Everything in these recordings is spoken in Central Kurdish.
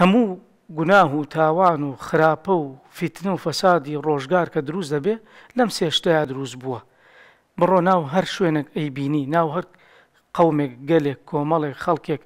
هەموو گوناه و تاوان و خراپە و فیتنە و فەسادی ڕۆژگار کە دروست دەبێ لەم سێ شتەیا دروست بووە. بڕۆ ناو هەر شوێنێک ئەیبینی، ناو هەر قەومێک، گەلێک، کۆمەڵێک، خەڵکێک،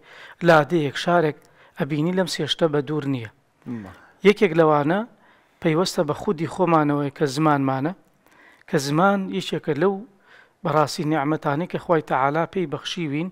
لادێیەک، شارێک ئەبینی لەم سێ شتە بە دوور نییە. یەکێک لەوانە پەیوەستە بە خودی خۆمانەوەیە کە زمانمانە. کە زمان یەکێکە لەو بەڕاستی نیعمەتانەی کە خوای تەعالا پێی بەخشیوین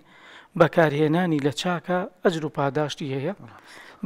بەکارهێنانی لە چاکە ئەجر و پاداشتی هەیە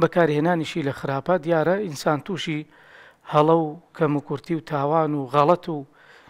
بەکارهێنانیشی لە خراپە دیارە ئینسان تووشی هەڵە و کەموکورتی و تاوان و غەڵەت و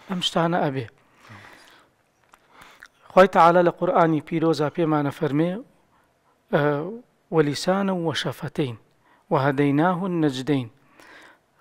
ئەم شتانە ئەبێ خوای تەعالا لە قورئانی پیرۆزا پێمانە فەرمێ ولیسانا وشفتین وهدیناه النجدین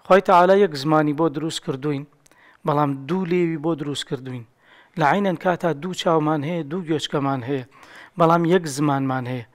خوای تەعالا یەک زمانی بۆ دروست کردووین بەڵام دوو لێوی بۆ دروست کردووین لە عینەن کاتا دوو چاومان هەیە دوو گوێچکەمان هەیە بەڵام یەک زمانمان هەیە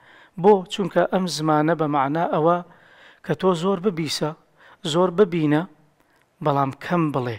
بۆ چونکە ئەم زمانە بە مەعنا ئەوە کە تۆ زۆر ببیسە زۆر ببینە بەڵام کەم بڵێ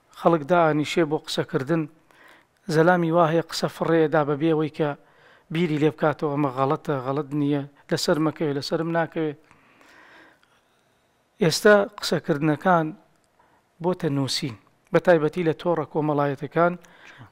خەڵک دائانیشێ بۆ قسەکردن، زەلامی وا هەیە قسە فڕێ ئەدا بەبێ ئەوەی کە بیری لێ بکاتەوە ئەمە غەڵەتە غەڵەت نییە، لەسەرم مەکەوێ لەسەرم ناکەوێ. ئێستا قسەکردنەکان بۆتە نووسین، بەتایبەتی لە تۆڕە کۆمەڵایەتەکان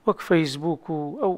وەک فەیسبووک و ئەو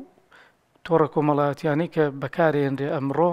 تۆڕە کۆمەڵایەتیانەی کە بەکارێنرێ ئەمڕۆ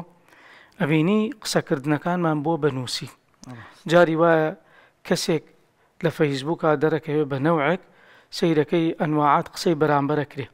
ئەبینی قسەکردنەکانمان بۆ بە نووسی جاری وایە کەسێک لە فەیسبووکە دەرەکەوێ بە نەوعێک سیرەکەی ئەنواعات قسەی بەرامبەرە کرێ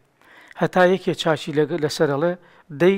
هەتا یەکێ چاچی لەسەرەڵێ دەی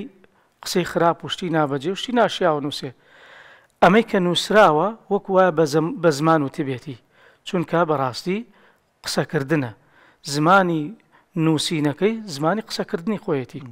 قسەی خراپ و شتی نابەجێ شتی ناشیاوە نووسێ ئەمەی کە نووسراوە وەک وایە بە زمان و تبێتی چونکە بەڕاستی قسەکردنە، زمانی نووسینەکەی زمانی قسەکردنی خۆیەتی،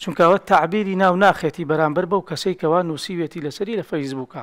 چونکە ئەوە تەعبیری ناو ناخێتی بەرامبەر بەو کەسەی کەوا نووسیوێتی لەسەری لە فەیسبووکا.